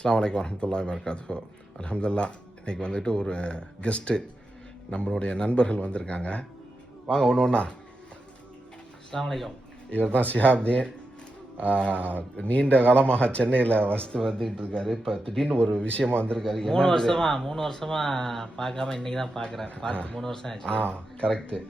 அஸ்ஸலாமு அலைக்கும் வரமத்துல்லாஹி வரகாத்து அல்ஹம்துலில்லா இன்னைக்கு வந்துட்டு ஒரு கெஸ்ட்டு நம்மளுடைய நண்பர்கள் வந்திருக்காங்க. வாங்க ஒன்று ஒன்றா அலைக்கும். இவர் தான் சிஹாப்தீன் நீண்ட காலமாக சென்னையில் வசித்து வந்துக்கிட்டு இருக்காரு. இப்போ திடீர்னு ஒரு விஷயமா வந்திருக்காரு. மூணு வருஷமா மூணு வருஷமா பார்க்காம இன்னைக்கு தான் பார்க்குறேன். பார்த்து மூணு வருஷம் ஆ கரெக்டு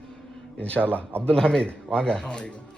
இன்ஷால்லா அப்துல் ஹமீத் வாங்க.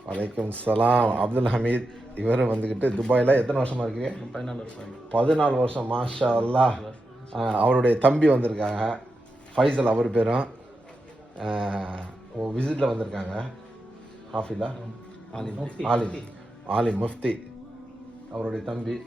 வலைக்கும் சலாம். அப்துல் ஹமீத் இவர் வந்துக்கிட்டு துபாயில் எத்தனை வருஷமா இருக்கீங்க? பதினாலு வருஷம் பதினாலு வருஷம் மாஷா அல்லாஹ் ஆ, அவருடைய தம்பி வந்திருக்காங்க. ஃபைசல் அவர் பேரும். விசிட்டில் வந்திருக்காங்க. ஹாஃபிலா. ஆலிம். ஆலிம். முஃப்தி. அவருடைய தம்பி.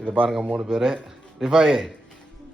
இது பாருங்க மூணு பேர். ரிஃபாயே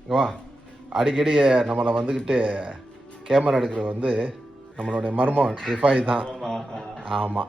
வா. அடிக்கடி நம்மளை வந்துக்கிட்டு கேமரா எடுக்கிற வந்து நம்மளுடைய மர்மம். ரிஃபாய் தான். ஆமாம்